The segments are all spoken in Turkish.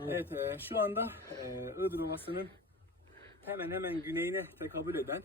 Evet, e, şu anda e, Iğdır Ovası'nın hemen hemen güneyine tekabül eden,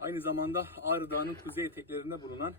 aynı zamanda Ağrı Dağı'nın kuzey eteklerinde bulunan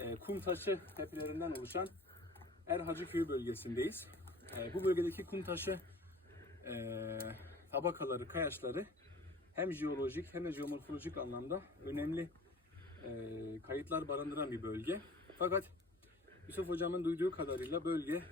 e, kum taşı tepelerinden oluşan Erhacı Köyü bölgesindeyiz. Bu bölgedeki kum taşı tabakaları, kayaçları hem jeolojik hem de jeomorfolojik anlamda önemli kayıtlar barındıran bir bölge. Fakat Yusuf Hocam'ın duyduğu kadarıyla bölge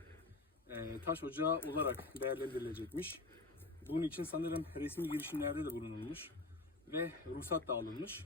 taş ocağı olarak değerlendirilecekmiş. Bunun için sanırım resmi girişimlerde de bulunulmuş ve ruhsat da alınmış.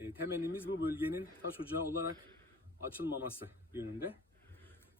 E, temennimiz bu bölgenin taş ocağı olarak açılmaması yönünde.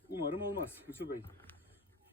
Umarım olmaz Yusuf Bey.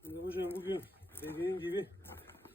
Şimdi hocam bugün dediğim gibi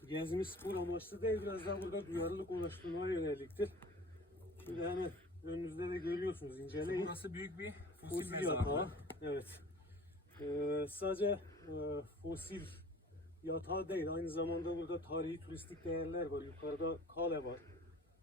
gezimiz spor amaçlı değil biraz daha burada duyarlılık oluşturmaya yöneliktir. Şimdi hemen önünüzde de görüyorsunuz inceleyin. Burası büyük bir fosil, Fosil mezarlığı. Evet. Ee, sadece e, fosil yatağı değil aynı zamanda burada tarihi turistik değerler var. Yukarıda kale var.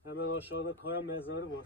Hemen aşağıda kaya mezarı var.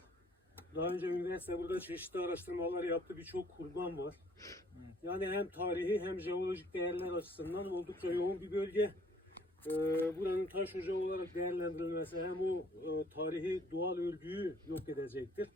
Daha önce üniversite burada çeşitli araştırmalar yaptı. Birçok kurban var. Yani hem tarihi hem jeolojik değerler açısından oldukça yoğun bir bölge. Ee, buranın taş ocağı olarak değerlendirilmesi hem o e, tarihi doğal örgüyü yok edecektir.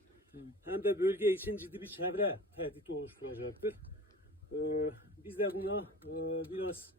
Hem de bölge için ciddi bir çevre tehdidi oluşturacaktır. Ee, biz de buna e, biraz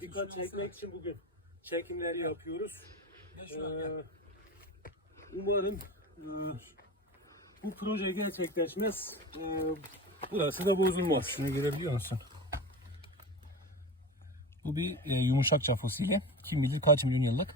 dikkat çekmek için bugün çekimleri yapıyoruz. Ee, umarım e, bu proje gerçekleşmez. Ee, burası da bozulmaz. Şunu görebiliyor musun? Bu bir e, yumuşakça fosili. Kim bilir kaç milyon yıllık.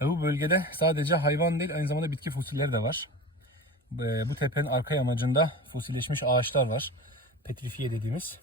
E, bu bölgede sadece hayvan değil aynı zamanda bitki fosilleri de var. E, bu tepenin arka yamacında fosilleşmiş ağaçlar var. Petrifiye dediğimiz.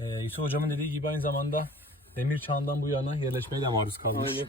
E, Yusuf hocamın dediği gibi aynı zamanda demir çağından bu yana yerleşmeye de maruz kalmış. Aynen.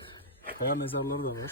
Kaya mezarları da var.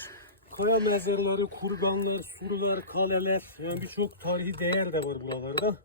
Kaya mezarları, kurganlar, surlar, kaleler, yani birçok tarihi değer de var buralarda.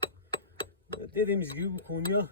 Dediğimiz gibi bu konuya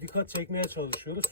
dikkat çekmeye çalışıyoruz.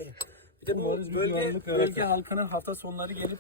Bir de bir bölge, bölge halkının hafta sonları gelip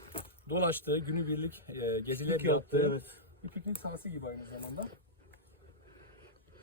dolaştığı, günübirlik e, geziler yaptığı evet. bir piknik sahası gibi aynı zamanda.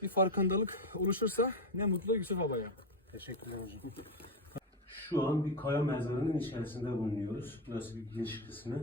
Bir farkındalık oluşursa ne mutlu Yusuf Baba'ya. Teşekkürler hocam. Şu an bir kaya mezarının içerisinde bulunuyoruz. Burası bir giriş kısmı.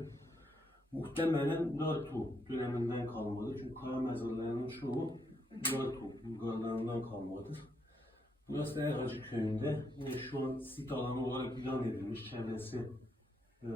Muhtemelen Urartu döneminden kalmadı. Çünkü kaya mezarlarının çoğu Urartu Bulgarlarından kalmadır. Burası Erhacı köyünde. Yine şu an sit alanı olarak ilan edilmiş. Çevresi e,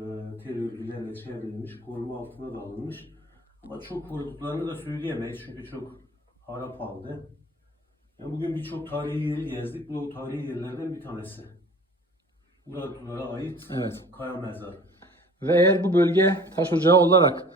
tel örgülerle çevrilmiş. Koruma altına da alınmış. Ama çok koruduklarını da söyleyemeyiz. Çünkü çok harap aldı. Yani bugün birçok tarihi yeri gezdik. Bu tarihi yerlerden bir tanesi. Urartulara ait Evet. kaya mezarı. Ve eğer bu bölge taş ocağı olarak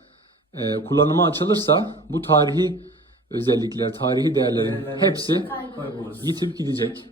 e, kullanıma açılırsa bu tarihi özellikler, tarihi değerlerin Değerlerin hepsi Kaybolur. yitip gidecek.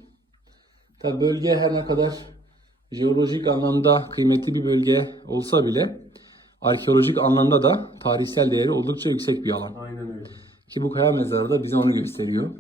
Tabi bölge her ne kadar jeolojik anlamda kıymetli bir bölge olsa bile arkeolojik anlamda da tarihsel değeri oldukça yüksek bir alan. Aynen öyle. Ki bu kaya mezarı da bize onu gösteriyor.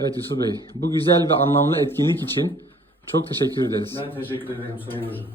Evet Yusuf Bey, bu güzel ve anlamlı etkinlik için çok teşekkür ederiz. Ben teşekkür ederim Sayın Hocam.